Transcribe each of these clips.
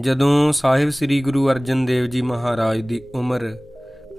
ਜਦੋਂ ਸਾਹਿਬ ਸ੍ਰੀ ਗੁਰੂ ਅਰਜਨ ਦੇਵ ਜੀ ਮਹਾਰਾਜ ਦੀ ਉਮਰ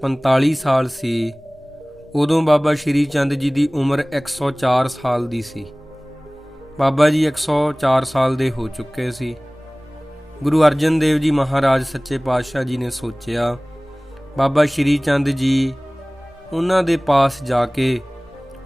45 ਸਾਲ ਸੀ, ਉਦੋਂ ਬਾਬਾ ਸ਼੍ਰੀ ਚੰਦ ਜੀ ਦੀ ਉਮਰ 104 ਸਾਲ ਦੀ ਸੀ। ਬਾਬਾ ਜੀ 104 ਸਾਲ ਦੇ ਹੋ ਚੁੱਕੇ ਸੀ। ਗੁਰੂ ਅਰਜਨ ਦੇਵ ਜੀ ਮਹਾਰਾਜ ਸੱਚੇ ਪਾਤਸ਼ਾਹ ਜੀ ਨੇ ਸੋਚਿਆ, ਬਾਬਾ ਸ਼੍ਰੀ ਚੰਦ ਜੀ, ਉਹਨਾਂ ਦੇ ਪਾਸ ਜਾ ਕੇ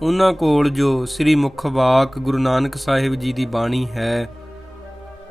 ਉਹਨਾਂ ਕੋਲ ਜੋ ਸ੍ਰੀ ਮੁਖਵਾਕ ਗੁਰੂ ਨਾਨਕ ਸਾਹਿਬ ਜੀ ਦੀ ਬਾਣੀ ਹੈ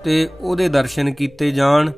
ਤੇ ਉਹਦੇ ਦਰਸ਼ਨ ਕੀਤੇ ਜਾਣ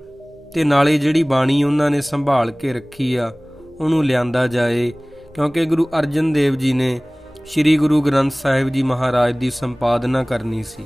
ਤੇ ਨਾਲੇ ਜਿਹੜੀ ਬਾਣੀ ਉਹਨਾਂ ਨੇ ਸੰਭਾਲ ਕੇ ਰੱਖੀ ਆ, ਉਹਨੂੰ ਲਿਆਂਦਾ ਜਾਏ। ਕਿਉਂਕਿ ਗੁਰੂ ਅਰਜਨ ਦੇਵ ਜੀ ਨੇ ਸ੍ਰੀ ਗੁਰੂ ਗ੍ਰੰਥ ਸਾਹਿਬ ਜੀ ਮਹਾਰਾਜ ਦੀ ਸੰਪਾਦਨਾ ਕਰਨੀ ਸੀ।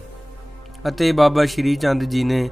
ਅਤੇ ਬਾਬਾ ਸ਼੍ਰੀ ਚੰਦ ਜੀ ਨੇ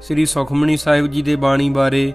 ਸ੍ਰੀ ਸੁਖਮਣੀ ਸਾਹਿਬ ਜੀ ਦੇ ਬਾਣੀ ਬਾਰੇ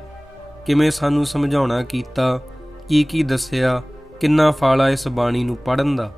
ਕਿਵੇਂ ਸਾਨੂੰ ਸਮਝਾਉਣਾ ਕੀਤਾ, ਕੀ ਕੀ ਦੱਸਿਆ, ਕਿੰਨਾ ਫਲ ਆ ਇਸ ਬਾਣੀ ਨੂੰ ਪੜਨ ਦਾ।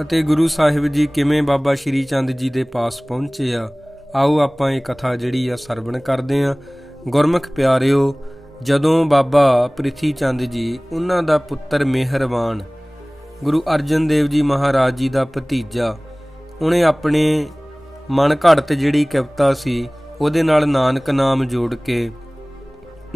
ਅਤੇ ਗੁਰੂ ਸਾਹਿਬ ਜੀ ਕਿਵੇਂ ਬਾਬਾ ਸ਼੍ਰੀ ਚੰਦ ਜੀ ਦੇ ਪਾਸ ਪਹੁੰਚੇ ਆ ਆਓ ਆਪਾਂ ਇਹ ਕਥਾ ਜਿਹੜੀ ਆ ਸਰਵਣ ਕਰਦੇ ਆ। ਗੁਰਮੁਖ ਪਿਆਰਿਓ, ਜਦੋਂ ਬਾਬਾ ਪ੍ਰਿਥੀ ਚੰਦ ਜੀ ਉਹਨਾਂ ਦਾ ਪੁੱਤਰ ਮਿਹਰਬਾਨ ਗੁਰੂ ਅਰਜਨ ਦੇਵ ਜੀ ਮਹਾਰਾਜ ਜੀ ਦਾ ਭਤੀਜਾ, ਉਹਨੇ ਆਪਣੇ ਮਨ ਘੜਤ ਜਿਹੜੀ ਕਵਿਤਾ ਸੀ, ਉਹਦੇ ਨਾਲ ਨਾਨਕ ਨਾਮ ਜੋੜ ਕੇ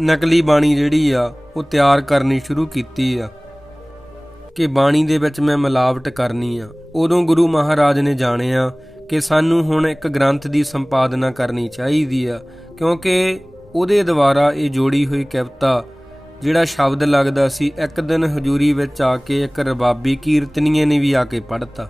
ਨਕਲੀ ਬਾਣੀ ਜਿਹੜੀ ਆ, ਉਹ ਤਿਆਰ ਕਰਨੀ ਸ਼ੁਰੂ ਕੀਤੀ ਆ। ਕਿ ਬਾਣੀ ਦੇ ਵਿੱਚ ਮੈਂ ਮਿਲਾਵਟ ਕਰਨੀ ਆ। ਉਦੋਂ ਗੁਰੂ ਮਹਾਰਾਜ ਨੇ ਜਾਣਿਆ ਕਿ ਸਾਨੂੰ ਹੁਣ ਇੱਕ ਗ੍ਰੰਥ ਦੀ ਸੰਪਾਦਨਾ ਕਰਨੀ ਚਾਹੀਦੀ ਆ, ਕਿਉਂਕਿ ਉਹਦੇ ਦੁਆਰਾ ਇਹ ਜੋੜੀ ਹੋਈ ਕਵਿਤਾ, ਜਿਹੜਾ ਸ਼ਬਦ ਲੱਗਦਾ ਸੀ, ਇੱਕ ਦਿਨ ਹਜ਼ੂਰੀ ਵਿੱਚ ਆ ਕੇ ਇੱਕ ਰਬਾਬੀ ਕੀਰਤਨੀਏ ਨੇ ਵੀ ਆ ਕੇ ਪੜ੍ਹਤਾ।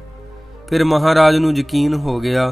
ਫਿਰ ਮਹਾਰਾਜ ਨੂੰ ਯਕੀਨ ਹੋ ਗਿਆ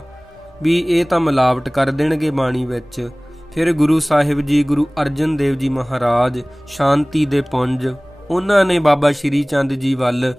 ਵੀ ਇਹ ਤਾਂ ਮਿਲਾਵਟ ਕਰ ਦੇਣਗੇ ਬਾਣੀ ਵਿੱਚ। ਫਿਰ ਗੁਰੂ ਸਾਹਿਬ ਜੀ, ਗੁਰੂ ਅਰਜਨ ਦੇਵ ਜੀ ਮਹਾਰਾਜ ਸ਼ਾਂਤੀ ਦੇ ਪੁੰਜ, ਉਹਨਾਂ ਨੇ ਬਾਬਾ ਸ਼੍ਰੀ ਚੰਦ ਜੀ ਵੱਲ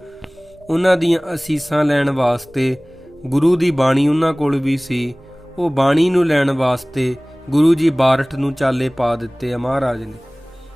ਉਹਨਾਂ ਦੀਆਂ ਅਸੀਸਾਂ ਲੈਣ ਵਾਸਤੇ ਗੁਰੂ ਦੀ ਬਾਣੀ ਉਹਨਾਂ ਕੋਲ ਵੀ ਸੀ। ਉਹ ਬਾਣੀ ਨੂੰ ਲੈਣ ਵਾਸਤੇ ਗੁਰੂ ਜੀ ਬਾਰਠ ਨੂੰ ਚਾਲੇ ਪਾ ਦਿੱਤੇ ਆ ਮਹਾਰਾਜ ਨੇ।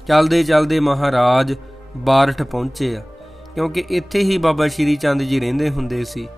ਚੱਲਦੇ ਚਲਦੇ ਮਹਾਰਾਜ ਬਾਰਠ ਪਹੁੰਚੇ ਆ। ਕਿਉਂਕਿ ਇੱਥੇ ਹੀ ਬਾਬਾ ਸ਼੍ਰੀ ਚੰਦ ਜੀ ਰਹਿੰਦੇ ਹੁੰਦੇ ਸੀ।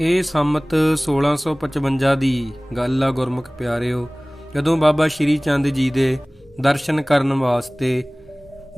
ਇਹ ਸੰਮਤ 1655 ਦੀ ਗੱਲ ਆ ਗੁਰਮੁਖ ਪਿਆਰਿਓ। ਜਦੋਂ ਬਾਬਾ ਸ਼੍ਰੀ ਚੰਦ ਜੀ ਦੇ ਦਰਸ਼ਨ ਕਰਨ ਵਾਸਤੇ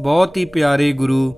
ਬਹੁਤ ਹੀ ਪਿਆਰੇ ਗੁਰੂ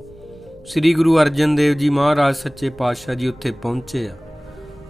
ਸ੍ਰੀ ਗੁਰੂ ਅਰਜਨ ਦੇਵ ਜੀ ਮਹਾਰਾਜ ਸੱਚੇ ਪਾਤਸ਼ਾਹ ਜੀ ਉੱਥੇ ਪਹੁੰਚੇ ਆ।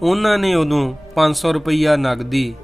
ਉਹਨਾਂ ਨੇ ਉਦੋਂ 500 ਰੁਪਈਆ ਨਗਦੀ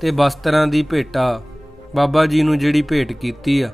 ਤੇ ਵਸਤਰਾਂ ਦੀ ਭੇਟਾ ਬਾਬਾ ਜੀ ਨੂੰ ਜਿਹੜੀ ਭੇਟ ਕੀਤੀ ਆ,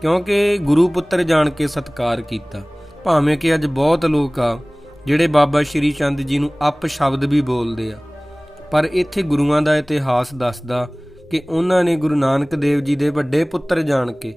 ਕਿਉਂਕਿ ਗੁਰੂ ਪੁੱਤਰ ਜਾਣ ਕੇ ਸਤਕਾਰ ਕੀਤਾ। ਭਾਵੇਂ ਕਿ ਅੱਜ ਬਹੁਤ ਲੋਕ ਆ, ਜਿਹੜੇ ਬਾਬਾ ਸ਼੍ਰੀ ਚੰਦ ਜੀ ਨੂੰ ਅਪ ਸ਼ਬਦ ਵੀ ਬੋਲਦੇ ਆ, ਪਰ ਇੱਥੇ ਗੁਰੂਆਂ ਦਾ ਇਤਿਹਾਸ ਦੱਸਦਾ ਕਿ ਉਹਨਾਂ ਨੇ ਗੁਰੂ ਨਾਨਕ ਦੇਵ ਜੀ ਦੇ ਵੱਡੇ ਪੁੱਤਰ ਜਾਣ ਕੇ,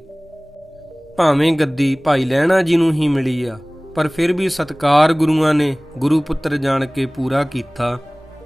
ਭਾਵੇਂ ਗੱਦੀ ਭਾਈ ਲਹਿਣਾ ਜੀ ਨੂੰ ਹੀ ਮਿਲੀ ਆ ਪਰ ਫਿਰ ਵੀ ਸਤਕਾਰ ਗੁਰੂਆਂ ਨੇ ਗੁਰੂ ਪੁੱਤਰ ਜਾਣ ਕੇ ਪੂਰਾ ਕੀਤਾ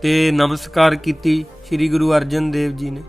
ਤੇ ਨਮਸਕਾਰ ਕੀਤੀ ਸ੍ਰੀ ਗੁਰੂ ਅਰਜਨ ਦੇਵ ਜੀ ਨੇ।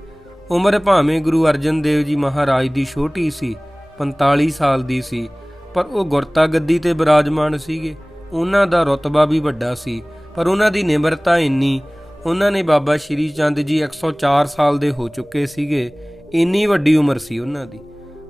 ਉਮਰ ਭਾਵੇਂ ਗੁਰੂ ਅਰਜਨ ਦੇਵ ਜੀ ਮਹਾਰਾਜ ਦੀ ਛੋਟੀ ਸੀ 45 ਸਾਲ ਦੀ ਸੀ, ਪਰ ਉਹ ਗੁਰਤਾ ਗੱਦੀ ਤੇ ਬਿਰਾਜਮਾਨ ਸੀਗੇ। ਉਹਨਾਂ ਦਾ ਰਤਬਾ ਵੀ ਵੱਡਾ ਸੀ, ਪਰ ਉਹਨਾਂ ਦੀ ਨਿਮਰਤਾ ਇੰਨੀ, ਉਹਨਾਂ ਨੇ ਬਾਬਾ ਸ਼੍ਰੀ ਚੰਦ ਜੀ 104 ਸਾਲ ਦੇ ਹੋ ਚੁੱਕੇ ਸੀਗੇ, ਇੰਨੀ ਵੱਡੀ ਉਮਰ ਸੀ ਉਹਨਾਂ ਦੀ।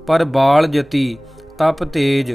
ਪਰ ਬਾਲ ਜਤੀ, ਤਪ ਤੇਜ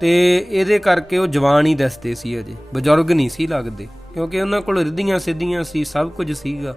ਤੇ ਇਹਦੇ ਕਰਕੇ ਉਹ ਜਵਾਨ ਹੀ ਦੱਸਦੇ ਸੀ ਅਜੇ। ਬਜ਼ੁਰਗ ਨਹੀਂ ਸੀ ਲੱਗਦੇ, ਕਿਉਂਕਿ ਉਹਨਾਂ ਕੋਲ ਰਿੱਧੀਆਂ ਸਿੱਧੀਆਂ ਸੀ, ਸਭ ਕੁਝ ਸੀਗਾ।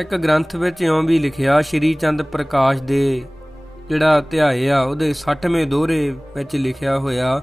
ਇੱਕ ਗ੍ਰੰਥ ਵਿੱਚ ਇਉਂ ਵੀ ਲਿਖਿਆ, ਸ਼੍ਰੀ ਚੰਦ ਪ੍ਰਕਾਸ਼ ਦੇ ਜਿਹੜਾ ਧਿਆਏ ਆ, ਉਹਦੇ 60ਵੇਂ ਦੋਹਰੇ ਵਿੱਚ ਲਿਖਿਆ ਹੋਇਆ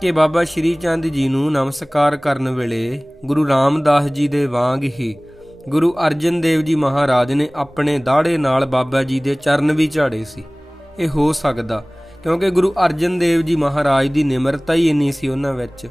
ਕਿ ਬਾਬਾ ਸ਼੍ਰੀ ਚੰਦ ਜੀ ਨੂੰ ਨਮਸਕਾਰ ਕਰਨ ਵੇਲੇ ਗੁਰੂ ਰਾਮਦਾਸ ਜੀ ਦੇ ਵਾਂਗ ਹੀ ਗੁਰੂ ਅਰਜਨ ਦੇਵ ਜੀ ਮਹਾਰਾਜ ਨੇ ਆਪਣੇ ਦਾੜੇ ਨਾਲ ਬਾਬਾ ਜੀ ਦੇ ਚਰਨ ਵੀ ਝਾੜੇ ਸੀ। ਇਹ ਹੋ ਸਕਦਾ ਕਿਉਂਕਿ ਗੁਰੂ ਅਰਜਨ ਦੇਵ ਜੀ ਮਹਾਰਾਜ ਦੀ ਨਿਮਰਤਾ ਹੀ ਇੰਨੀ ਸੀ ਉਹਨਾਂ ਵਿੱਚ।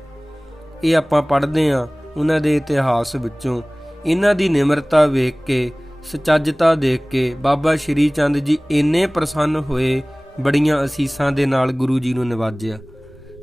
ਇਹ ਆਪਾਂ ਪੜ੍ਹਦੇ ਆ ਉਹਨਾਂ ਦੇ ਇਤਿਹਾਸ ਵਿੱਚੋਂ। ਇਹਨਾਂ ਦੀ ਨਿਮਰਤਾ ਵੇਖ ਕੇ, ਸਚੱਜਤਾ ਦੇਖ ਕੇ ਬਾਬਾ ਸ਼੍ਰੀ ਚੰਦ ਜੀ ਇੰਨੇ ਪ੍ਰਸੰਨ ਹੋਏ, ਬੜੀਆਂ ਅਸੀਸਾਂ ਦੇ ਨਾਲ ਗੁਰੂ ਜੀ ਨੂੰ ਨਿਵਾਜਿਆ।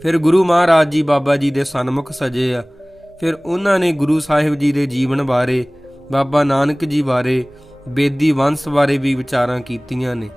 ਫਿਰ ਗੁਰੂ ਮਹਾਰਾਜ ਜੀ ਬਾਬਾ ਜੀ ਦੇ ਸਨਮੁਖ ਸਜੇ ਆ। ਫਿਰ ਉਹਨਾਂ ਨੇ ਗੁਰੂ ਸਾਹਿਬ ਜੀ ਦੇ ਜੀਵਨ ਬਾਰੇ, ਬਾਬਾ ਨਾਨਕ ਜੀ ਬਾਰੇ, ਬੇਦੀ ਵੰਸ਼ ਬਾਰੇ ਵੀ ਵਿਚਾਰਾਂ ਕੀਤੀਆਂ ਨੇ।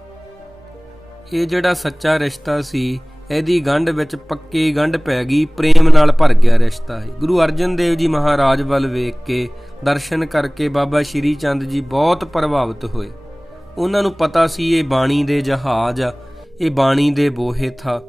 ਇਹ ਜਿਹੜਾ ਸੱਚਾ ਰਿਸ਼ਤਾ ਸੀ, ਇਹਦੀ ਗੰਢ ਵਿੱਚ ਪੱਕੀ ਗੰਢ ਪੈ ਗਈ, ਪ੍ਰੇਮ ਨਾਲ ਭਰ ਗਿਆ ਰਿਸ਼ਤਾ ਹੈ ਗੁਰੂ ਅਰਜਨ ਦੇਵ ਜੀ ਮਹਾਰਾਜ ਵੱਲ ਵੇਖ ਕੇ ਦਰਸ਼ਨ ਕਰਕੇ ਬਾਬਾ ਸ਼੍ਰੀ ਚੰਦ ਜੀ ਬਹੁਤ ਪ੍ਰਭਾਵਿਤ ਹੋਏ। ਉਹਨਾਂ ਨੂੰ ਪਤਾ ਸੀ ਇਹ ਬਾਣੀ ਦੇ ਜਹਾਜ਼ ਆ, ਇਹ ਬਾਣੀ ਦੇ ਬੋਹੇ ਥਾ।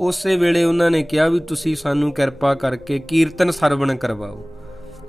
ਉਸੇ ਵੇਲੇ ਉਹਨਾਂ ਨੇ ਕਿਹਾ ਵੀ ਤੁਸੀਂ ਸਾਨੂੰ ਕਿਰਪਾ ਕਰਕੇ ਕੀਰਤਨ ਸਰਵਣ ਕਰਵਾਓ।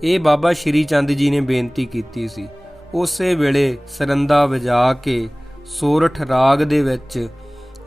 ਇਹ ਬਾਬਾ ਸ਼੍ਰੀ ਚੰਦ ਜੀ ਨੇ ਬੇਨਤੀ ਕੀਤੀ ਸੀ। ਉਸੇ ਵੇਲੇ ਸਰੰਦਾ ਵਜਾ ਕੇ ਸੋਰਠ ਰਾਗ ਦੇ ਵਿੱਚ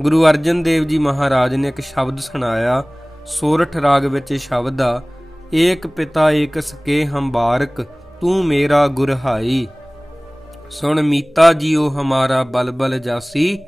ਗੁਰੂ ਅਰਜਨ ਦੇਵ ਜੀ ਮਹਾਰਾਜ ਨੇ ਇੱਕ ਸ਼ਬਦ ਸੁਣਾਇਆ, ਸੋਰਠ ਰਾਗ ਵਿੱਚ ਇਹ ਸ਼ਬਦ ਆ, ਏਕ ਪਿਤਾ ਏਕ ਸਕੇ ਹੰਬਾਰਕ, ਤੂੰ ਮੇਰਾ ਗੁਰਹਾਈ ਸੁਣ ਮੀਤਾ ਜੀਓ ਹਮਾਰਾ ਬਲਬਲ ਜਾਸੀ,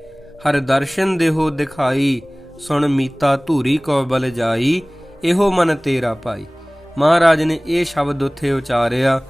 ਹਰ ਦਰਸ਼ਨ ਦੇਹੋ ਦਿਖਾਈ, ਸੁਣ ਮੀਤਾ ਧੂਰੀ ਕੋ ਬਲ ਜਾਈ, ਇਹੋ ਮਨ ਤੇਰਾ ਪਾਈ। ਮਹਾਰਾਜ ਨੇ ਇਹ ਸ਼ਬਦ ਉੱਥੇ ਉਚਾਰਿਆ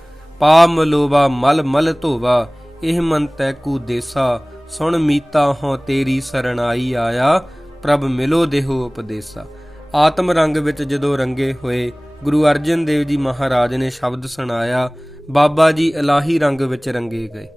ਪਾ ਮਲੋਵਾ ਮਲ ਮਲ ਧੋਵਾ, ਇਹ ਮਨ ਤੈਕੂ ਦੇਸਾ ਸੁਣ ਮੀਤਾ ਹੋ ਤੇਰੀ ਸਰਣਾਈ ਆਇਆ, ਪ੍ਰਭ ਮਿਲੋ ਦੇਹੋ ਉਪਦੇਸਾ। ਆਤਮ ਰੰਗ ਵਿੱਚ ਜਦੋਂ ਰੰਗੇ ਹੋਏ, ਗੁਰੂ ਅਰਜਨ ਦੇਵ ਜੀ ਮਹਾਰਾਜ ਨੇ ਸ਼ਬਦ ਸੁਣਾਇਆ, ਬਾਬਾ ਜੀ ਇਲਾਹੀ ਰੰਗ ਵਿੱਚ ਰੰਗੇ ਗਏ।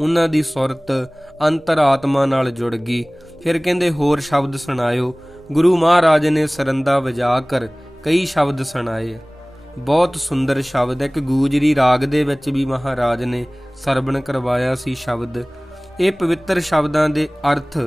ਉਹਨਾਂ ਦੀ ਸੁਰਤ ਅੰਤਰਾਤਮਾ ਨਾਲ ਜੁੜ ਗਈ। ਫਿਰ ਕਹਿੰਦੇ ਹੋਰ ਸ਼ਬਦ ਸੁਣਾਇਓ, ਗੁਰੂ ਮਹਾਰਾਜ ਨੇ ਸਰੰਦਾ ਵਜਾ ਕਰ ਕਈ ਸ਼ਬਦ ਸੁਣਾਏ। ਬਹੁਤ ਸੁੰਦਰ ਸ਼ਬਦ ਹੈ ਕਿ ਗੂਜਰੀ ਰਾਗ ਦੇ ਵਿੱਚ ਵੀ ਮਹਾਰਾਜ ਨੇ ਸਰਵਣ ਕਰਵਾਇਆ ਸੀ ਸ਼ਬਦ। ਇਹ ਪਵਿੱਤਰ ਸ਼ਬਦਾਂ ਦੇ ਅਰਥ,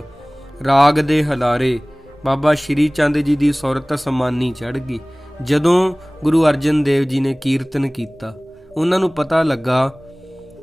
ਰਾਗ ਦੇ ਹਲਾਰੇ। ਬਾਬਾ ਸ਼੍ਰੀ ਚੰਦ ਜੀ ਦੀ ਸੁਰਤ ਸਮਾਨੀ ਚੜ ਗਈ। ਜਦੋਂ ਗੁਰੂ ਅਰਜਨ ਦੇਵ ਜੀ ਨੇ ਕੀਰਤਨ ਕੀਤਾ, ਉਹਨਾਂ ਨੂੰ ਪਤਾ ਲੱਗਾ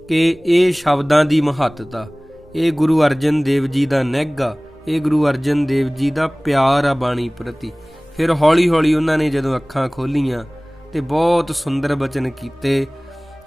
ਕਿ ਇਹ ਸ਼ਬਦਾਂ ਦੀ ਮਹੱਤਤਾ, ਇਹ ਗੁਰੂ ਅਰਜਨ ਦੇਵ ਜੀ ਦਾ ਨਿੱਘਾ ਇਹ ਗੁਰੂ ਅਰਜਨ ਦੇਵ ਜੀ ਦਾ ਪਿਆਰ ਆ ਬਾਣੀ ਪ੍ਰਤੀ। ਫਿਰ ਹੌਲੀ-ਹੌਲੀ ਉਹਨਾਂ ਨੇ ਜਦੋਂ ਅੱਖਾਂ ਖੋਲੀਆਂ ਤੇ ਬਹੁਤ ਸੁੰਦਰ ਬਚਨ ਕੀਤੇ,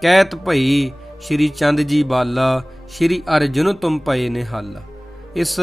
ਕਹਿਤ ਭਈ ਸ਼੍ਰੀ ਚੰਦ ਜੀ ਬਾਲਾ, ਸ਼੍ਰੀ ਅਰਜੁਨ ਤੁਮ ਪਏ ਨਿਹਾਲਾ। ਇਸ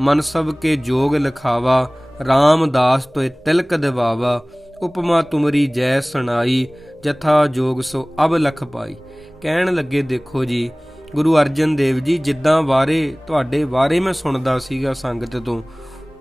ਮਨਸਬ ਕੇ ਜੋਗ ਲਖਾਵਾ, ਰਾਮਦਾਸ ਤੋਏ ਤਿਲਕ ਦਿਵਾਵਾ, ਉਪਮਾ ਤੁਮਰੀ ਜੈ ਸੁਣਾਈ, ਜਥਾ ਜੋਗ ਸੋ ਅਬ ਲਖ ਪਾਈ। ਕਹਿਣ ਲੱਗੇ, ਦੇਖੋ ਜੀ, ਗੁਰੂ ਅਰਜਨ ਦੇਵ ਜੀ, ਜਿੱਦਾਂ ਵਾਰੇ, ਤੁਹਾਡੇ ਵਾਰੇ ਮੈਂ ਸੁਣਦਾ ਸੀਗਾ ਸੰਗਤ ਤੋਂ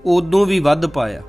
ਉਦੋਂ ਵੀ ਵੱਧ ਪਾਇਆ।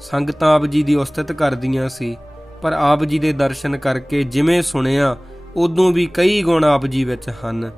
ਸੰਗਤਾਂ ਆਪ ਜੀ ਦੀ ਉਸਤਤ ਕਰਦੀਆਂ ਸੀ, ਪਰ ਆਪ ਜੀ ਦੇ ਦਰਸ਼ਨ ਕਰਕੇ ਜਿਵੇਂ ਸੁਣਿਆ ਉਦੋਂ ਵੀ ਕਈ ਗੁਣ ਆਪ ਜੀ ਵਿੱਚ ਹਨ।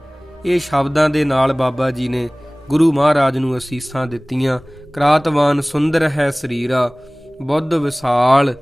ਇਹ ਸ਼ਬਦਾਂ ਦੇ ਨਾਲ ਬਾਬਾ ਜੀ ਨੇ ਗੁਰੂ ਮਹਾਰਾਜ ਨੂੰ ਅਸੀਸਾਂ ਦਿੱਤੀਆਂ। ਕਰਾਤਵਾਨ ਸੁੰਦਰ ਹੈ ਸਰੀਰਾ, ਬੁੱਧ ਵਿਸਾਲ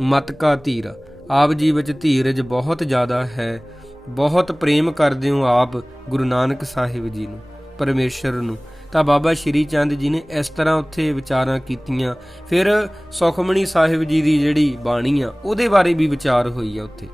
ਮਤਕਾ ਧੀਰ। ਆਪ ਜੀ ਵਿੱਚ ਧੀਰਜ ਬਹੁਤ ਜ਼ਿਆਦਾ ਹੈ। ਬਹੁਤ ਪ੍ਰੇਮ ਕਰਦੇ ਹੋ ਆਪ ਗੁਰੂ ਨਾਨਕ ਸਾਹਿਬ ਜੀ ਨੂੰ, ਪਰਮੇਸ਼ਰ ਨੂੰ। ਤਾਂ ਬਾਬਾ ਸ਼੍ਰੀ ਚੰਦ ਜੀ ਨੇ ਇਸ ਤਰ੍ਹਾਂ ਉੱਥੇ ਵਿਚਾਰਾਂ ਕੀਤੀਆਂ। ਫਿਰ ਸੁਖਮਣੀ ਸਾਹਿਬ ਜੀ ਦੀ ਜਿਹੜੀ ਬਾਣੀ ਆ, ਉਹਦੇ ਬਾਰੇ ਵੀ ਵਿਚਾਰ ਹੋਈ ਆ ਉੱਥੇ।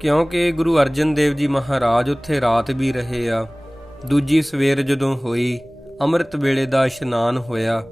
ਕਿਉਂਕਿ ਗੁਰੂ ਅਰਜਨ ਦੇਵ ਜੀ ਮਹਾਰਾਜ ਉੱਥੇ ਰਾਤ ਵੀ ਰਹੇ ਆ। ਦੂਜੀ ਸਵੇਰ ਜਦੋਂ ਹੋਈ, ਅੰਮ੍ਰਿਤ ਵੇਲੇ ਦਾ ਇਸ਼ਨਾਨ ਹੋਇਆ।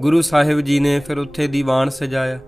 ਗੁਰੂ ਸਾਹਿਬ ਜੀ ਨੇ ਫਿਰ ਉੱਥੇ ਦੀਵਾਨ ਸਜਾਇਆ।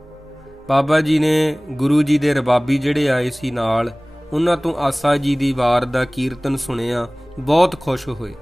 ਬਾਬਾ ਜੀ ਨੇ ਗੁਰੂ ਜੀ ਦੇ ਰਬਾਬੀ ਜਿਹੜੇ ਆਏ ਸੀ ਨਾਲ, ਉਹਨਾਂ ਤੋਂ ਆਸਾ ਜੀ ਦੀ ਵਾਰ ਦਾ ਕੀਰਤਨ ਸੁਣਿਆ, ਬਹੁਤ ਖੁਸ਼ ਹੋਏ।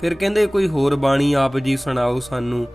ਫਿਰ ਕਹਿੰਦੇ, ਕੋਈ ਹੋਰ ਬਾਣੀ ਆਪ ਜੀ ਸੁਣਾਓ ਸਾਨੂੰ।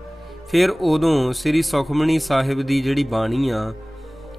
ਫਿਰ ਉਦੋਂ ਸ੍ਰੀ ਸੁਖਮਣੀ ਸਾਹਿਬ ਦੀ ਜਿਹੜੀ ਬਾਣੀ ਆ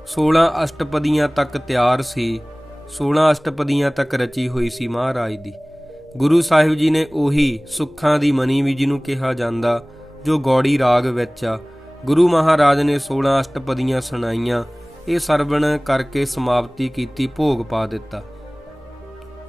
16 ਅਸ਼ਟਪਦੀਆਂ ਤੱਕ ਤਿਆਰ ਸੀ। 16 ਅਸ਼ਟਪਦੀਆਂ ਤੱਕ ਰਚੀ ਹੋਈ ਸੀ ਮਹਾਰਾਜ ਦੀ। ਗੁਰੂ ਸਾਹਿਬ ਜੀ ਨੇ ਉਹੀ ਸੁੱਖਾਂ ਦੀ ਮਨੀ ਵੀ ਜਿਹਨੂੰ ਕਿਹਾ ਜਾਂਦਾ, ਜੋ ਗੌੜੀ ਰਾਗ ਵਿੱਚ ਆ। ਗੁਰੂ ਮਹਾਰਾਜ ਨੇ 16 ਅਸ਼ਟਪਦੀਆਂ ਸੁਣਾਈਆਂ, ਇਹ ਸਰਵਣ ਕਰਕੇ ਸਮਾਪਤੀ ਕੀਤੀ, ਭੋਗ ਪਾ ਦਿੱਤਾ।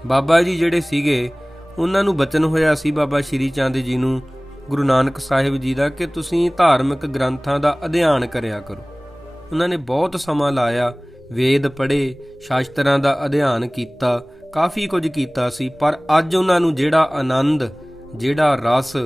ਬਾਬਾ ਜੀ ਜਿਹੜੇ ਸੀਗੇ, ਉਹਨਾਂ ਨੂੰ ਬਚਨ ਹੋਇਆ ਸੀ ਬਾਬਾ ਸ਼੍ਰੀ ਚੰਦ ਜੀ ਨੂੰ, ਗੁਰੂ ਨਾਨਕ ਸਾਹਿਬ ਜੀ ਦਾ, ਕਿ ਤੁਸੀਂ ਧਾਰਮਿਕ ਗ੍ਰੰਥਾਂ ਦਾ ਅਧਿਐਨ ਕਰਿਆ ਕਰੋ। ਉਹਨਾਂ ਨੇ ਬਹੁਤ ਸਮਾਂ ਲਾਇਆ ਵੇਦ ਪੜ੍ਹੇ, ਸ਼ਾਸਤਰਾਂ ਦਾ ਅਧਿਐਨ ਕੀਤਾ, ਕਾਫੀ ਕੁਝ ਕੀਤਾ ਸੀ, ਪਰ ਅੱਜ ਉਹਨਾਂ ਨੂੰ ਜਿਹੜਾ ਆਨੰਦ, ਜਿਹੜਾ ਰਸ,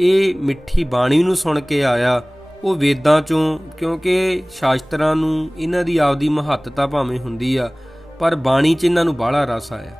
ਇਹ ਮਿੱਠੀ ਬਾਣੀ ਨੂੰ ਸੁਣ ਕੇ ਆਇਆ, ਉਹ ਵੇਦਾਂ ਚੋਂ, ਕਿਉਂਕਿ ਸ਼ਾਸਤਰਾਂ ਨੂੰ ਇਹਨਾਂ ਦੀ ਆਪਦੀ ਮਹੱਤਤਾ ਭਾਵੇਂ ਹੁੰਦੀ ਆ, ਪਰ ਬਾਣੀ 'ਚ ਇਹਨਾਂ ਨੂੰ ਬਾਹਲਾ ਰਸ ਆਇਆ।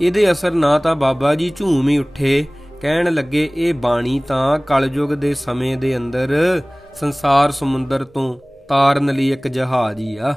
ਇਹਦੇ ਅਸਰ ਨਾ ਤਾਂ ਬਾਬਾ ਜੀ ਝੂਮ ਹੀ ਉੱਠੇ, ਕਹਿਣ ਲੱਗੇ, ਇਹ ਬਾਣੀ ਤਾਂ ਕਲਯੁਗ ਦੇ ਸਮੇਂ ਦੇ ਅੰਦਰ ਸੰਸਾਰ ਸਮੁੰਦਰ ਤੋਂ ਤਾਰਨ ਲਈ ਇੱਕ ਜਹਾਜ਼ ਹੀ ਆ।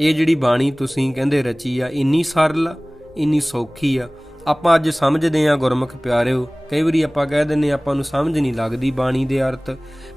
ਇਹ ਜਿਹੜੀ ਬਾਣੀ ਤੁਸੀਂ ਕਹਿੰਦੇ ਰਚੀ ਆ, ਇੰਨੀ ਸਰਲ ਆ ਇੰਨੀ ਸੌਖੀ ਆ। ਆਪਾਂ ਅੱਜ ਸਮਝਦੇ ਆ ਗੁਰਮੁਖ ਪਿਆਰਿਓ, ਕਈ ਵਾਰੀ ਆਪਾਂ ਕਹਿ ਦਿੰਨੇ ਆਪਾਂ ਨੂੰ ਸਮਝ ਨਹੀਂ ਲੱਗਦੀ ਬਾਣੀ ਦੇ ਅਰਥ,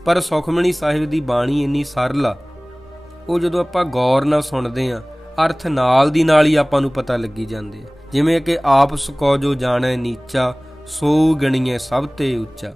ਪਰ ਸੁਖਮਣੀ ਸਾਹਿਬ ਦੀ ਬਾਣੀ ਇੰਨੀ ਸਰਲ ਆ। ਉਹ ਜਦੋਂ ਆਪਾਂ ਗੌਰ ਨਾਲ ਸੁਣਦੇ ਆ ਅਰਥ ਨਾਲ ਦੀ ਨਾਲ ਹੀ ਆਪਾਂ ਨੂੰ ਪਤਾ ਲੱਗੀ ਜਾਂਦੇ ਆ। ਜਿਵੇਂ ਕਿ ਆਪ ਸਕੋ ਜੋ ਜਾਣੈ ਨੀਚਾ, ਸੋ ਗਣੀਏ ਸਭ ਤੇ ਉੱਚਾ।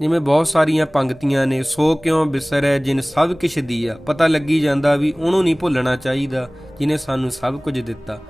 ਜਿਵੇਂ ਬਹੁਤ ਸਾਰੀਆਂ ਪੰਕਤੀਆਂ ਨੇ, ਸੋ ਕਿਉਂ ਬਿਸਰੈ ਜਿਨ ਸਭ ਕਿਛ ਦੀਆ? ਪਤਾ ਲੱਗੀ ਜਾਂਦਾ ਵੀ ਉਹਨੂੰ ਨਹੀਂ ਭੁੱਲਣਾ ਚਾਹੀਦਾ, ਜਿਨੇ ਸਾਨੂੰ ਸਭ ਕੁਝ ਦਿੱਤਾ।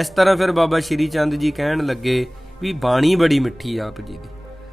ਇਸ ਤਰ੍ਹਾਂ ਫਿਰ ਬਾਬਾ ਸ਼੍ਰੀ ਚੰਦ ਜੀ ਕਹਿਣ ਲੱਗੇ ਵੀ ਬਾਣੀ ਬੜੀ ਮਿੱਠੀ ਆਪ ਜੀ ਦੀ।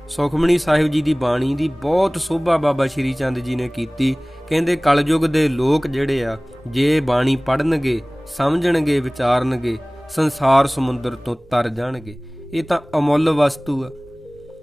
ਸੁਖਮਣੀ ਸਾਹਿਬ ਜੀ ਦੀ ਬਾਣੀ ਦੀ ਬਹੁਤ ਸੋਭਾ ਬਾਬਾ ਸ਼੍ਰੀ ਚੰਦ ਜੀ ਨੇ ਕੀਤੀ। ਕਹਿੰਦੇ ਕਲਯੁਗ ਦੇ ਲੋਕ ਜਿਹੜੇ ਆ, ਜੇ ਬਾਣੀ ਪੜਨਗੇ ਸਮਝਣਗੇ, ਵਿਚਾਰਨਗੇ, ਸੰਸਾਰ ਸਮੁੰਦਰ ਤੋਂ ਤਰ ਜਾਣਗੇ। ਇਹ ਤਾਂ ਅਮੁੱਲ ਵਸਤੂ ਆ।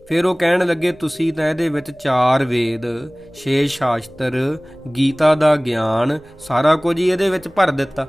ਫਿਰ ਉਹ ਕਹਿਣ ਲੱਗੇ, ਤੁਸੀਂ ਤਾਂ ਇਹਦੇ ਵਿੱਚ ਚਾਰ ਵੇਦ, ਛੇ ਸ਼ਾਸਤਰ, ਗੀਤਾ ਦਾ ਗਿਆਨ, ਸਾਰਾ ਕੁਝ ਹੀ ਇਹਦੇ ਵਿੱਚ ਭਰ ਦਿੱਤਾ।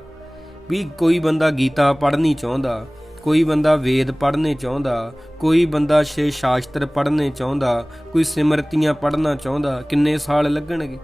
ਵੀ ਕੋਈ ਬੰਦਾ ਗੀਤਾ ਪੜ੍ਹਨੀ ਚਾਹੁੰਦਾ, ਕੋਈ ਬੰਦਾ ਵੇਦ ਪੜ੍ਹਨੇ ਚਾਹੁੰਦਾ, ਕੋਈ ਬੰਦਾ ਛੇ ਸ਼ਾਸਤਰ ਪੜ੍ਹਨੇ ਚਾਹੁੰਦਾ, ਕੋਈ ਸਿਮਰਤੀਆਂ ਪੜ੍ਹਨਾ ਚਾਹੁੰਦਾ, ਕਿੰਨੇ ਸਾਲ ਲੱਗਣਗੇ?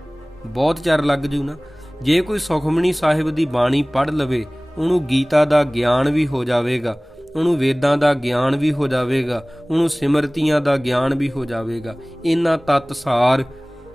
ਬਹੁਤ ਚਿਰ ਲੱਗ ਜੂ ਨਾ। ਜੇ ਕੋਈ ਸੁਖਮਣੀ ਸਾਹਿਬ ਦੀ ਬਾਣੀ ਪੜ੍ਹ ਲਵੇ, ਉਹਨੂੰ ਗੀਤਾ ਦਾ ਗਿਆਨ ਵੀ ਹੋ ਜਾਵੇਗਾ। ਉਹਨੂੰ ਵੇਦਾਂ ਦਾ ਗਿਆਨ ਵੀ ਹੋ ਜਾਵੇਗਾ, ਉਹਨੂੰ ਸਿਮਰਤੀਆਂ ਦਾ ਗਿਆਨ ਵੀ ਹੋ ਜਾਵੇਗਾ। ਇਹਨਾਂ ਤਤਸਾਰ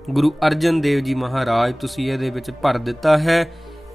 ਗੁਰੂ ਅਰਜਨ ਦੇਵ ਜੀ ਮਹਾਰਾਜ ਤੁਸੀਂ ਇਹਦੇ ਵਿੱਚ ਭਰ ਦਿੱਤਾ ਹੈ।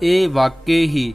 ਇਹ ਵਾਕਈ ਹੀ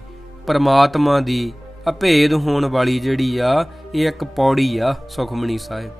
ਪਰਮਾਤਮਾ ਦੀ ਅਭੇਦ ਹੋਣ ਵਾਲੀ ਜਿਹੜੀ ਆ, ਇਹ ਇੱਕ ਪੌੜੀ ਆ ਸੁਖਮਣੀ ਸਾਹਿਬ।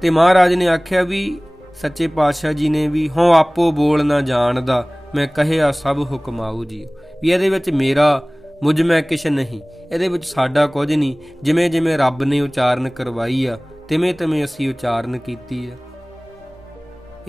ਤੇ ਮਹਾਰਾਜ ਨੇ ਆਖਿਆ ਵੀ ਸੱਚੇ ਪਾਤਸ਼ਾਹ ਜੀ ਨੇ ਵੀ ਹਉ ਆਪੋ ਬੋਲ ਨਾ ਜਾਣਦਾ, ਮੈਂ ਕਹਿਆ ਸਭ ਹੁਕਮਾਊ ਜੀ ਵੀ ਇਹਦੇ ਵਿੱਚ ਮੇਰਾ ਮੁਝ ਮੈਂ ਕਿਛ ਨਹੀਂ। ਇਹਦੇ ਵਿੱਚ ਸਾਡਾ ਕੁਝ ਨਹੀਂ। ਜਿਵੇਂ ਜਿਵੇਂ ਰੱਬ ਨੇ ਉਚਾਰਨ ਕਰਵਾਈ ਆ, ਤਿਵੇਂ ਤਿਵੇਂ ਅਸੀਂ ਉਚਾਰਨ ਕੀਤੀ ਆ।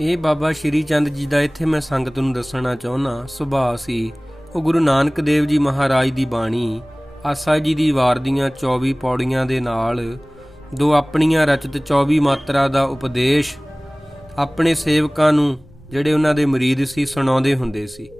ਇਹ ਬਾਬਾ ਸ਼੍ਰੀ ਚੰਦ ਜੀ ਦਾ ਇੱਥੇ ਮੈਂ ਸੰਗਤ ਨੂੰ ਦੱਸਣਾ ਚਾਹੁੰਦਾ, ਸੁਭਾਅ ਸੀ। ਉਹ ਗੁਰੂ ਨਾਨਕ ਦੇਵ ਜੀ ਮਹਾਰਾਜ ਦੀ ਬਾਣੀ, ਆਸਾ ਜੀ ਦੀ ਵਾਰ ਦੀਆਂ 24 ਪੌੜੀਆਂ ਦੇ ਨਾਲ, ਦੋ ਆਪਣੀਆਂ ਰਚਿਤ 24 ਮਾਤਰਾ ਦਾ ਉਪਦੇਸ਼, ਆਪਣੇ ਸੇਵਕਾਂ ਨੂੰ, ਜਿਹੜੇ ਉਹਨਾਂ ਦੇ ਮਰੀਦ ਸੀ, ਸੁਣਾਉਂਦੇ ਹੁੰਦੇ ਸੀ।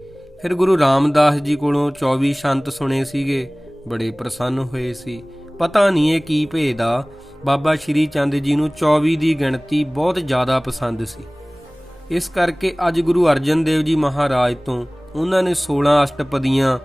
ਫਿਰ ਗੁਰੂ ਰਾਮਦਾਸ ਜੀ ਕੋਲੋਂ 24 ਸ਼ੰਤ ਸੁਣੇ ਸੀਗੇ, ਬੜੇ ਪ੍ਰਸੰਨ ਹੋਏ ਸੀ। ਪਤਾ ਨਹੀਂ ਇਹ ਕੀ ਭੇਦ ਬਾਬਾ ਸ਼੍ਰੀ ਚੰਦ ਜੀ ਨੂੰ 24 ਦੀ ਗਿਣਤੀ ਬਹੁਤ ਜ਼ਿਆਦਾ ਪਸੰਦ ਸੀ। ਇਸ ਕਰਕੇ ਅੱਜ ਗੁਰੂ ਅਰਜਨ ਦੇਵ ਜੀ ਮਹਾਰਾਜ ਤੋਂ ਉਹਨਾਂ ਨੇ 16 ਅਸ਼ਟਪਦੀਆਂ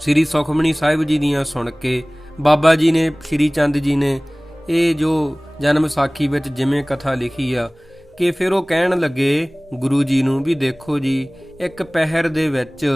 ਸ੍ਰੀ ਸੁਖਮਣੀ ਸਾਹਿਬ ਜੀ ਦੀਆਂ ਸੁਣ ਕੇ ਬਾਬਾ ਜੀ ਨੇ, ਸ੍ਰੀ ਚੰਦ ਜੀ ਨੇ ਇਹ ਜੋ ਜਨਮ ਸਾਖੀ ਵਿੱਚ ਜਿਵੇਂ ਕਥਾ ਲਿਖੀ ਆ ਕਿ ਫਿਰ ਉਹ ਕਹਿਣ ਲੱਗੇ, ਗੁਰੂ ਜੀ ਨੂੰ ਵੀ ਦੇਖੋ ਜੀ, ਇੱਕ ਪਹਿਰ ਦੇ ਵਿੱਚ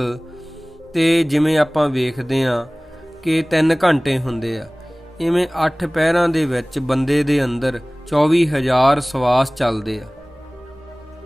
ਤੇ ਜਿਵੇਂ ਆਪਾਂ ਵੇਖਦੇ ਆ ਕਿ 3 ਘੰਟੇ ਹੁੰਦੇ ਆ, ਇਵੇਂ 8 ਪਹਿਰਾਂ ਦੇ ਵਿੱਚ ਬੰਦੇ ਦੇ ਅੰਦਰ 24000 ਸਵਾਸ ਚੱਲਦੇ ਆ।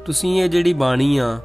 ਤੁਸੀਂ ਇਹ ਜਿਹੜੀ ਬਾਣੀ ਆ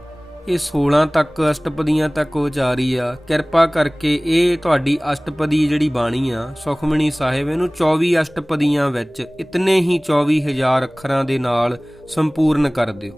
ਇਹ 16 ਤੱਕ ਅਸ਼ਟਪਦੀਆਂ ਤੱਕ ਉਚਾਰੀ ਆ। ਕਿਰਪਾ ਕਰਕੇ ਇਹ ਤੁਹਾਡੀ ਅਸ਼ਟਪਦੀ ਜਿਹੜੀ ਬਾਣੀ ਆ ਸੁਖਮਣੀ ਸਾਹਿਬ, ਇਹਨੂੰ 24 ਅਸ਼ਟਪਦੀਆਂ ਵਿੱਚ ਇਤਨੇ ਹੀ 24000 ਅੱਖਰਾਂ ਦੇ ਨਾਲ ਸੰਪੂਰਨ ਕਰ ਦਿਓ।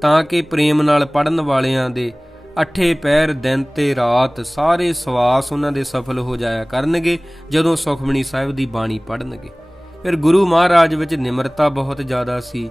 ਤਾਂ ਕਿ ਪ੍ਰੇਮ ਨਾਲ ਪੜਨ ਵਾਲਿਆਂ ਦੇ ਅੱਠੇ ਪੈਰ, ਦਿਨ ਤੇ ਰਾਤ ਸਾਰੇ ਸਵਾਸ ਉਹਨਾਂ ਦੇ ਸਫਲ ਹੋ ਜਾਇਆ ਕਰਨਗੇ, ਜਦੋਂ ਸੁਖਮਣੀ ਸਾਹਿਬ ਦੀ ਬਾਣੀ ਪੜਨਗੇ ਫਿਰ ਗੁਰੂ ਮਹਾਰਾਜ ਵਿੱਚ ਨਿਮਰਤਾ ਬਹੁਤ ਜ਼ਿਆਦਾ ਸੀ।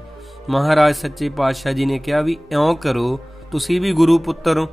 ਮਹਾਰਾਜ ਸੱਚੇ ਪਾਤਸ਼ਾਹ ਜੀ ਨੇ ਕਿਹਾ ਵੀ ਇਉਂ ਕਰੋ ਤੁਸੀਂ ਵੀ ਗੁਰੂ ਪੁੱਤਰ ਹੋ।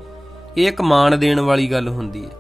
ਇਹ ਇੱਕ ਮਾਣ ਦੇਣ ਵਾਲੀ ਗੱਲ ਹੁੰਦੀ ਹੈ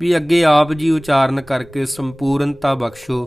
ਵੀ ਅੱਗੇ ਆਪ ਜੀ ਉਚਾਰਨ ਕਰਕੇ ਸੰਪੂਰਨਤਾ ਬਖਸ਼ੋ।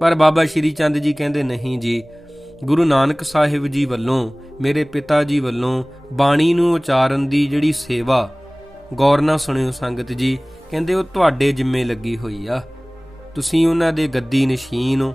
ਪਰ ਬਾਬਾ ਸ਼੍ਰੀ ਚੰਦ ਜੀ ਕਹਿੰਦੇ ਨਹੀਂ ਜੀ, ਗੁਰੂ ਨਾਨਕ ਸਾਹਿਬ ਜੀ ਵੱਲੋਂ, ਮੇਰੇ ਪਿਤਾ ਜੀ ਵੱਲੋਂ ਬਾਣੀ ਨੂੰ ਉਚਾਰਨ ਦੀ ਜਿਹੜੀ ਸੇਵਾ, ਗੌਰ ਨਾਲ ਸੁਣਿਓ ਸੰਗਤ ਜੀ, ਕਹਿੰਦੇ ਉਹ ਤੁਹਾਡੇ ਜਿੰਮੇ ਲੱਗੀ ਹੋਈ ਆ। ਤੁਸੀਂ ਉਹਨਾਂ ਦੇ ਗੱਦੀ ਨਸ਼ੀਨ ਹੋ,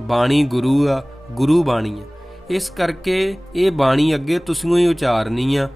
ਬਾਣੀ ਗੁਰੂ ਆ, ਗੁਰੂ ਬਾਣੀ ਆ। ਇਸ ਕਰਕੇ ਇਹ ਬਾਣੀ ਅੱਗੇ ਤੁਸੀਂ ਹੀ ਉਚਾਰਨੀ ਆ।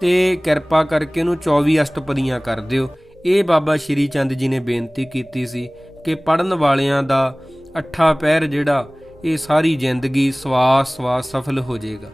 ਤੇ ਕਿਰਪਾ ਕਰਕੇ ਇਹਨੂੰ 24 ਅਸ਼ਟਪਦੀਆਂ ਕਰ ਦਿਓ। ਇਹ ਬਾਬਾ ਸ਼੍ਰੀ ਚੰਦ ਜੀ ਨੇ ਬੇਨਤੀ ਕੀਤੀ ਸੀ ਕਿ ਪੜਨ ਵਾਲਿਆਂ ਦਾ ਅੱਠਾ ਪੈਰ ਜਿਹੜਾ, ਇਹ ਸਾਰੀ ਜ਼ਿੰਦਗੀ ਸਵਾਸ ਸਵਾਸ ਸਫਲ ਹੋ ਜਾਏਗਾ।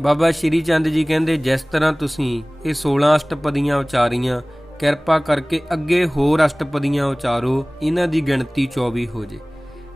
ਬਾਬਾ ਸ਼੍ਰੀ ਚੰਦ ਜੀ ਕਹਿੰਦੇ, ਜਿਸ ਤਰ੍ਹਾਂ ਤੁਸੀਂ ਇਹ 16 ਅਸ਼ਟਪਦੀਆਂ ਉਚਾਰੀਆਂ, ਕਿਰਪਾ ਕਰਕੇ ਅੱਗੇ ਹੋਰ ਅਸ਼ਟਪਦੀਆਂ ਉਚਾਰੋ, ਇਹਨਾਂ ਦੀ ਗਿਣਤੀ 24 ਹੋ ਜੇ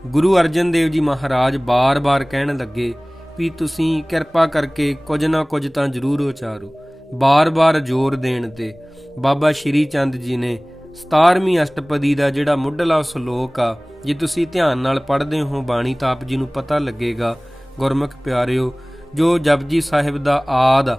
ਗੁਰੂ ਅਰਜਨ ਦੇਵ ਜੀ ਮਹਾਰਾਜ ਬਾਰ-ਬਾਰ ਕਹਿਣ ਲੱਗੇ ਵੀ ਤੁਸੀਂ ਕਿਰਪਾ ਕਰਕੇ ਕੁਝ ਨਾ ਕੁਝ ਤਾਂ ਜ਼ਰੂਰ ਉਚਾਰੋ। ਬਾਰ-ਬਾਰ ਜ਼ੋਰ ਦੇਣ ਤੇ ਬਾਬਾ ਸ਼੍ਰੀ ਚੰਦ ਜੀ ਨੇ 17ਵੀਂ ਅਸ਼ਟਪਦੀ ਦਾ ਜਿਹੜਾ ਮੁੱਢਲਾ ਸ਼ਲੋਕ ਆ ਜੇ ਤੁਸੀਂ ਧਿਆਨ ਨਾਲ ਪੜ੍ਹਦੇ ਹੋ ਬਾਣੀ ਤਾਂ ਆਪ ਜੀ ਨੂੰ ਪਤਾ ਲੱਗੇਗਾ। ਗੁਰਮੁਖ ਪਿਆਰਿਓ ਜੋ ਜਪਜੀ ਸਾਹਿਬ ਦਾ ਆਦ ਆ,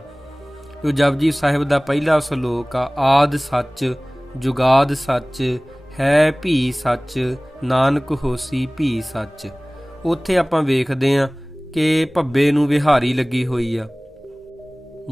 ਜੋ ਜਪਜੀ ਸਾਹਿਬ ਦਾ ਪਹਿਲਾ ਸ਼ਲੋਕ ਆ ਆਦ ਸੱਚ ਜੁਗਾਦ ਸੱਚ ਹੈ ਭੀ ਸੱਚ ਨਾਨਕ ਹੋਸੀ ਭੀ ਸੱਚ। ਉੱਥੇ ਆਪਾਂ ਵੇਖਦੇ ਆ ਕਿ ਭੱਬੇ ਨੂੰ ਵਿਹਾਰੀ ਲੱਗੀ ਹੋਈ ਆ।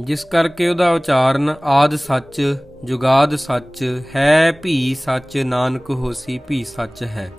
ਜਿਸ ਕਰਕੇ ਉਹਦਾ ਉਚਾਰਨ ਆਦ ਸੱਚ, ਜੁਗਾਦ ਸੱਚ, ਹੈ ਭੀ ਸੱਚ, ਨਾਨਕ ਹੋਸੀ ਭੀ ਸੱਚ ਹੈ।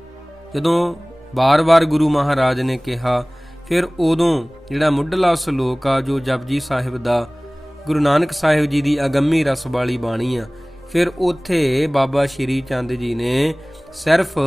ਜਦੋਂ ਬਾਰ-ਬਾਰ ਗੁਰੂ ਮਹਾਰਾਜ ਨੇ ਕਿਹਾ, ਫਿਰ ਉਦੋਂ ਜਿਹੜਾ ਮੁੱਢਲਾ ਸ਼ਲੋਕ ਆ, ਜੋ ਜਪਜੀ ਸਾਹਿਬ ਦਾ, ਗੁਰੂ ਨਾਨਕ ਸਾਹਿਬ ਜੀ ਦੀ ਅਗੰਮੀ ਰਸ ਵਾਲੀ ਬਾਣੀ ਆ, ਫਿਰ ਉੱਥੇ ਬਾਬਾ ਸ਼੍ਰੀ ਚੰਦ ਜੀ ਨੇ ਸਿਰਫ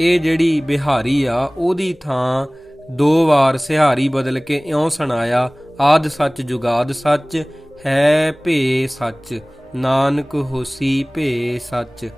ਇਹ ਜਿਹੜੀ ਬਿਹਾਰੀ ਆ, ਉਹਦੀ ਥਾਂ ਦੋ ਵਾਰ ਸਿਹਾਰੀ ਬਦਲ ਕੇ ਇਉਂ ਸੁਣਾਇਆ, ਆਦ ਸੱਚ ਜੁਗਾਦ ਸੱਚ, ਹੈ ਭੇ ਸੱਚ, ਨਾਨਕ ਹੋਸੀ ਭੇ ਸੱਚ।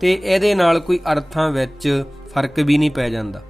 ਤੇ ਇਹਦੇ ਨਾਲ ਕੋਈ ਅਰਥਾਂ ਵਿੱਚ ਫ਼ਰਕ ਵੀ ਨਹੀਂ ਪੈ ਜਾਂਦਾ।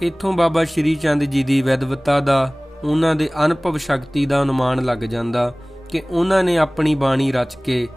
ਇੱਥੋਂ ਬਾਬਾ ਸ਼੍ਰੀ ਚੰਦ ਜੀ ਦੀ ਵਿਦਵਤਾ ਦਾ, ਉਹਨਾਂ ਦੇ ਅਨੁਭਵ ਸ਼ਕਤੀ ਦਾ ਅਨੁਮਾਨ ਲੱਗ ਜਾਂਦਾ ਕਿ ਉਹਨਾਂ ਨੇ ਆਪਣੀ ਬਾਣੀ ਰਚ ਕੇ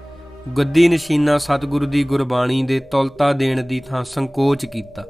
ਗੱਦੀ ਨਸ਼ੀਨਾ ਸਤਿਗੁਰੂ ਦੀ ਗੁਰਬਾਣੀ ਦੇ ਤੌਲਤਾ ਦੇਣ ਦੀ ਥਾਂ ਸੰਕੋਚ ਕੀਤਾ।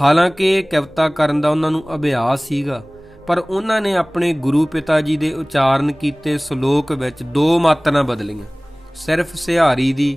ਹਾਲਾਂਕਿ ਇਹ ਕਵਿਤਾ ਕਰਨ ਦਾ ਉਹਨਾਂ ਨੂੰ ਅਭਿਆਸ ਸੀਗਾ, ਪਰ ਉਹਨਾਂ ਨੇ ਆਪਣੇ ਗੁਰੂ ਪਿਤਾ ਜੀ ਦੇ ਉਚਾਰਨ ਕੀਤੇ ਸ਼ਲੋਕ ਵਿੱਚ ਦੋ ਮਾਤਰਾਂ ਬਦਲੀਆਂ। ਸਿਰਫ ਸਿਹਾਰੀ ਦੀ,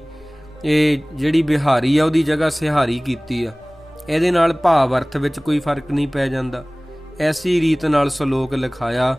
ਇਹ ਜਿਹੜੀ ਬਿਹਾਰੀ ਆ, ਉਹਦੀ ਜਗ੍ਹਾ ਸਿਹਾਰੀ ਕੀਤੀ ਆ। ਇਹਦੇ ਨਾਲ ਭਾਵ ਅਰਥ ਵਿੱਚ ਕੋਈ ਫ਼ਰਕ ਨਹੀਂ ਪੈ ਜਾਂਦਾ। ਐਸੀ ਰੀਤ ਨਾਲ ਸ਼ਲੋਕ ਲਿਖਾਇਆ,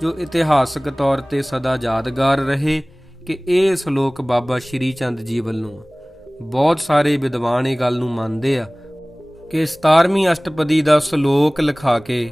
ਜੋ ਇਤਿਹਾਸਕ ਤੌਰ ਤੇ ਸਦਾ ਯਾਦਗਾਰ ਰਹੇ ਕਿ ਇਹ ਸ਼ਲੋਕ ਬਾਬਾ ਸ਼੍ਰੀ ਚੰਦ ਜੀ ਵੱਲੋਂ ਆ। ਬਹੁਤ ਸਾਰੇ ਵਿਦਵਾਨ ਇਹ ਗੱਲ ਨੂੰ ਮੰਨਦੇ ਆ ਕਿ 17ਵੀਂ ਅਸ਼ਟਪਦੀ ਦਾ ਸ਼ਲੋਕ ਲਿਖਾ ਕੇ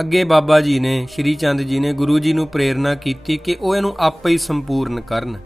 ਅੱਗੇ ਬਾਬਾ ਜੀ ਨੇ, ਸ਼੍ਰੀ ਚੰਦ ਜੀ ਨੇ ਗੁਰੂ ਜੀ ਨੂੰ ਪ੍ਰੇਰਣਾ ਕੀਤੀ ਕਿ ਉਹ ਇਹਨੂੰ ਆਪੇ ਹੀ ਸੰਪੂਰਨ ਕਰਨ।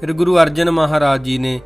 ਫਿਰ ਗੁਰੂ ਅਰਜਨ ਮਹਾਰਾਜ ਜੀ ਨੇ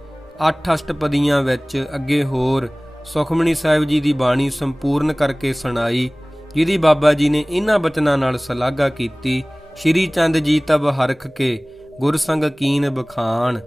ਅੱਠ ਅਸ਼ਟਪਦੀਆਂ ਵਿੱਚ ਅੱਗੇ ਹੋਰ ਸੁਖਮਣੀ ਸਾਹਿਬ ਜੀ ਦੀ ਬਾਣੀ ਸੰਪੂਰਨ ਕਰਕੇ ਸੁਣਾਈ, ਜਿਹਦੀ ਬਾਬਾ ਜੀ ਨੇ ਇਹਨਾਂ ਬਚਨਾਂ ਨਾਲ ਸ਼ਲਾਘਾ ਕੀਤੀ, ਸ਼੍ਰੀ ਚੰਦ ਜੀ ਤਬ ਹਰਖ ਕੇ ਗੁਰਸੰਗ ਕੀਨ ਬਖਾਨ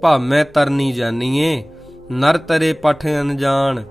ਭਾਵੇਂ ਤਰਨੀ ਜਾਨੀਏ ਨਰ ਤਰੇ ਪਠ ਅਨਜਾਨ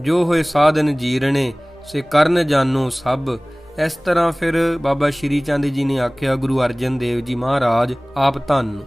ਜੋ ਹੋਏ ਸਾਧਨ ਜੀਰਣੇ, ਸੇ ਕਰਨ ਜਾਨੋ ਸਭ। ਇਸ ਤਰ੍ਹਾਂ ਫਿਰ ਬਾਬਾ ਸ਼੍ਰੀ ਚੰਦ ਜੀ ਨੇ ਆਖਿਆ, ਗੁਰੂ ਅਰਜਨ ਦੇਵ ਜੀ ਮਹਾਰਾਜ, ਆਪ ਧੰਨ।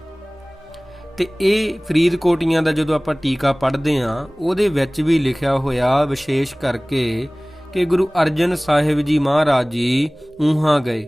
ਤੇ ਇਹ ਫਰੀਦਕੋਟੀਆਂ ਦਾ ਜਦੋਂ ਆਪਾਂ ਟੀਕਾ ਪੜ੍ਹਦੇ ਆ ਉਹਦੇ ਵਿੱਚ ਵੀ ਲਿਖਿਆ ਹੋਇਆ ਵਿਸ਼ੇਸ਼ ਕਰਕੇ ਕਿ ਗੁਰੂ ਅਰਜਨ ਸਾਹਿਬ ਜੀ ਮਹਾਰਾਜ ਜੀ ਉਹਾਂ ਗਏ।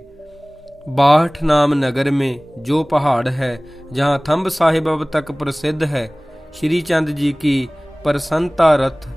ਬਾਠ ਨਾਮ ਨਗਰ ਮੇ ਜੋ ਪਹਾੜ ਹੈ, ਜਹਾਂ ਥੰਬ ਸਾਹਿਬ ਅਬ ਤੱਕ ਪ੍ਰਸਿੱਧ ਹੈ। ਸ਼੍ਰੀ ਚੰਦ ਜੀ ਕੀ ਪ੍ਰਸੰਤਾ ਰਥ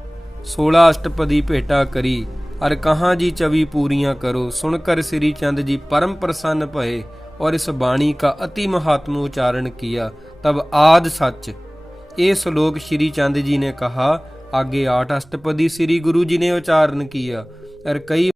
16 ਅਸ਼ਟਪਦੀ ਭੇਟਾ ਕਰੀ, ਅਰ ਕਹਾਂ ਜੀ ਚਵੀ ਪੂਰੀਆਂ ਕਰੋ ਸੁਣ ਕਰ ਸ੍ਰੀ ਚੰਦ ਜੀ ਪਰਮ ਪ੍ਰਸੰਨ ਭਏ, ਔਰ ਇਸ ਬਾਣੀ ਕਾ ਅਤੀ ਮਹਾਤਮ ਉਚਾਰਨ ਕੀਆ, ਤਬ ਆਦ ਸੱਚ। ਇਹ ਸ਼ਲੋਕ ਸ੍ਰੀ ਚੰਦ ਜੀ ਨੇ ਕਹਾ, ਆਗੇ ਆਠ ਅਸ਼ਟਪਦੀ ਸ੍ਰੀ ਗੁਰੂ ਜੀ ਨੇ ਉਚਾਰਨ ਕੀਆ, ਅਰ ਕਈ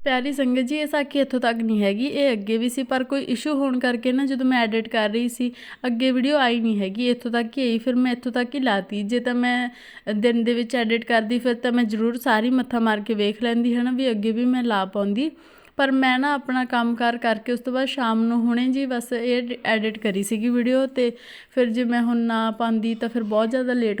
ਪਿਆਰੀ ਸੰਗਤ ਜੀ, ਇਹ ਸਾਖੀ ਇੱਥੋਂ ਤੱਕ ਨਹੀਂ ਹੈਗੀ। ਇਹ ਅੱਗੇ ਵੀ ਸੀ, ਪਰ ਕੋਈ ਇਸ਼ੂ ਹੋਣ ਕਰਕੇ ਨਾ ਜਦੋਂ ਮੈਂ ਐਡਿਟ ਕਰ ਰਹੀ ਸੀ, ਅੱਗੇ ਵੀਡੀਓ ਆਈ ਨਹੀਂ ਹੈਗੀ। ਇੱਥੋਂ ਤੱਕ ਹੀ ਆਈ, ਫਿਰ ਮੈਂ ਇੱਥੋਂ ਤੱਕ ਹੀ ਲਾਤੀ। ਜੇ ਤਾਂ ਮੈਂ ਦਿਨ ਦੇ ਵਿੱਚ ਐਡਿਟ ਕਰਦੀ, ਫਿਰ ਤਾਂ ਮੈਂ ਜ਼ਰੂਰ ਸਾਰੀ ਮੱਥਾ ਮਾਰ ਕੇ ਵੇਖ ਲੈਂਦੀ, ਹਨਾ, ਵੀ ਅੱਗੇ ਵੀ ਮੈਂ ਲਾ ਪਾਉਂਦੀ। ਪਰ ਮੈਂ ਨਾ ਆਪਣਾ ਕੰਮਕਾਰ ਕਰਕੇ ਉਸ ਤੋਂ ਬਾਅਦ ਸ਼ਾਮ ਨੂੰ ਹੁਣੇ ਜੀ ਬਸ ਇਹ ਐਡਿਟ ਕਰੀ ਸੀਗੀ ਵੀਡੀਓ ਤੇ ਫਿਰ ਜੇ ਮੈਂ ਹੁਣ ਨਾ ਪਾਉਂਦੀ ਤਾਂ ਫਿਰ ਬਹੁਤ ਜ਼ਿਆਦਾ ਲੇਟ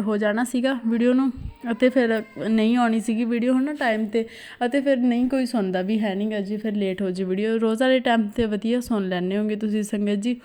ਹੋ ਜਾਣਾ ਸੀਗਾ ਵੀਡੀਓ ਨੂੰ ਅਤੇ ਫਿਰ ਨਹੀਂ ਆਉਣੀ ਸੀਗੀ ਵੀਡੀਓ ਹੁਣ ਨਾ ਟਾਈਮ ਤੇ ਅਤੇ ਫਿਰ ਨਹੀਂ ਕੋਈ ਸੁਣਦਾ ਵੀ ਹੈ ਨਹੀਂਗਾ ਜੀ, ਫਿਰ ਲੇਟ ਹੋ ਜੀ ਵੀਡੀਓ ਰੋਜ਼ ਵਾਲੇ ਟਾਈਮ ਤੇ ਵਧੀਆ ਸੁਣ ਲੈਣੇ ਹੋਗੇ ਤੁਸੀਂ ਸੰਗਤ ਜੀ।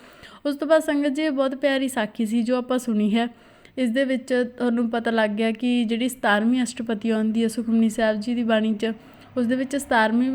ਉਸ ਤੋਂ ਬਾਅਦ ਸੰਗਤ ਜੀ ਇਹ ਬਹੁਤ ਪਿਆਰੀ ਸਾਖੀ ਸੀ ਜੋ ਆਪਾਂ ਸੁਣੀ ਹੈ। ਇਸ ਦੇ ਵਿੱਚ ਤੁਹਾਨੂੰ ਪਤਾ ਲੱਗ ਗਿਆ ਕਿ ਜਿਹੜੀ 17ਵੀਂ ਅਸ਼ਟਪਤੀ ਆਉਂਦੀ ਹੈ ਸੁਖਮਨੀ ਸਾਹਿਬ ਜੀ ਦੀ ਬਾਣੀ 'ਚ ਉਸ ਦੇ ਵਿੱਚ ਸਤਾਰਵੀਂ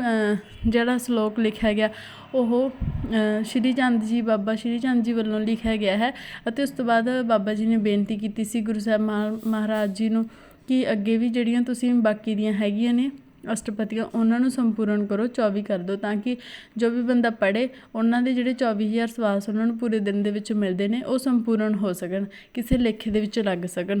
ਜਿਹੜਾ ਸ਼ਲੋਕ ਲਿਖਿਆ ਗਿਆ ਉਹ ਅਹ, ਸ਼੍ਰੀ ਚੰਦ ਜੀ ਬਾਬਾ ਸ਼੍ਰੀ ਚੰਦ ਜੀ ਵੱਲੋਂ ਲਿਖਿਆ ਗਿਆ ਹੈ ਅਤੇ ਉਸ ਤੋਂ ਬਾਅਦ ਬਾਬਾ ਜੀ ਨੇ ਬੇਨਤੀ ਕੀਤੀ ਸੀ ਗੁਰੂ ਸਾਹਿਬ ਮਹਾ- ਮਹਾਰਾਜ ਜੀ ਨੂੰ ਕਿ ਅੱਗੇ ਵੀ ਜਿਹੜੀਆਂ ਤੁਸੀਂ ਬਾਕੀ ਦੀਆਂ ਹੈਗੀਆਂ ਨੇ ਅਸ਼ਟਪਦੀਆਂ ਉਹਨਾਂ ਨੂੰ ਸੰਪੂਰਨ ਕਰੋ 24 ਕਰ ਦਿਓ ਤਾਂ ਕਿ ਜੋ ਵੀ ਬੰਦਾ ਪੜ੍ਹੇ ਉਹਨਾਂ ਦੇ ਜਿਹੜੇ 24000 ਸਵਾਸ ਉਹਨਾਂ ਨੂੰ ਪੂਰੇ ਦਿਨ ਦੇ ਵਿੱਚ ਮਿਲਦੇ ਨੇ ਉਹ ਸੰਪੂਰਨ ਹੋ ਸਕਣ ਕਿਸੇ ਲੇਖੇ ਦੇ ਵਿੱਚ ਲੱਗ ਸਕਣ।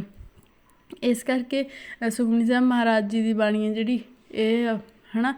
ਇਸ ਕਰਕੇ ਸੁਖਮਨੀ ਸਾਹਿਬ ਮਹਾਰਾਜ ਜੀ ਦੀ ਬਾਣੀ ਹੈ ਜਿਹੜੀ ਇਹ ਅ, ਹਨਾ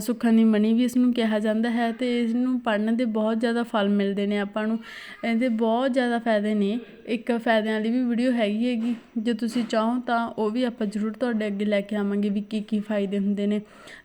ਸੁੱਖਾਂ ਦੀ ਮਣੀ ਵੀ ਇਸ ਨੂੰ ਕਿਹਾ ਜਾਂਦਾ ਹੈ ਤੇ ਇਸ ਨੂੰ ਪੜ੍ਹਨ ਦੇ ਬਹੁਤ ਜ਼ਿਆਦਾ ਫਲ ਮਿਲਦੇ ਨੇ ਆਪਾਂ ਨੂੰ। ਇਹਦੇ ਬਹੁਤ ਜ਼ਿਆਦਾ ਫਾਇਦੇ ਨੇ। ਇੱਕ ਫਾਇਦਿਆਂ ਵਾਲੀ ਵੀ ਵੀਡੀਓ ਹੈਗੀ ਹੈਗੀ ਜੇ ਤੁਸੀਂ ਚਾਹੋ ਤਾਂ ਉਹ ਵੀ ਆਪਾਂ ਜ਼ਰੂਰ ਤੁਹਾਡੇ ਅੱਗੇ ਲੈ ਕੇ ਆਵਾਂਗੇ ਵੀ ਕੀ ਕੀ ਫਾਇਦੇ ਹੁੰਦੇ ਨੇ।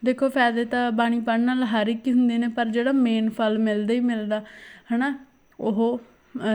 ਦੇਖੋ ਫਾਇਦੇ ਤਾਂ ਬਾਣੀ ਪੜ੍ਹਨ ਨਾਲ ਹਰ ਇੱਕ ਹੀ ਹੁੰਦੇ ਨੇ ਪਰ ਜਿਹੜਾ ਮੇਨ ਫਲ ਮਿਲਦਾ ਹੀ ਮਿਲਦਾ ਹਨਾ ਉਹ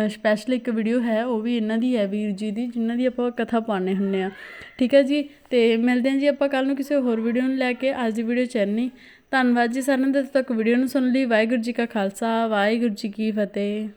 ਸਪੈਸ਼ਲ ਇੱਕ ਵੀਡੀਓ ਹੈ, ਉਹ ਵੀ ਇਹਨਾਂ ਦੀ ਹੈ ਵੀਰ ਜੀ ਦੀ, ਜਿਨ੍ਹਾਂ ਦੀ ਆਪਾਂ ਕਥਾ ਪਾਉਂਦੇ ਹੁੰਦੇ ਆ ਠੀਕ ਹੈ ਜੀ? ਤੇ ਮਿਲਦੇ ਹਾਂ ਜੀ ਆਪਾਂ ਕੱਲ ਨੂੰ ਕਿਸੇ ਹੋਰ ਵੀਡੀਓ ਨੂੰ ਲੈ ਕੇ। ਅੱਜ ਦੀ ਵੀਡੀਓ ਚੈਨੀ ਧੰਨਵਾਦ ਜੀ ਸਾਰਿਆਂ ਦਾ। ਤੱਕ ਵੀਡੀਓ ਨੂੰ ਸੁਣਨ ਲਈ ਵਾਹਿਗੁਰੂ ਜੀ ਕਾ ਖਾਲਸਾ, ਵਾਹਿਗੁਰੂ ਜੀ ਕੀ ਫਤਿਹ।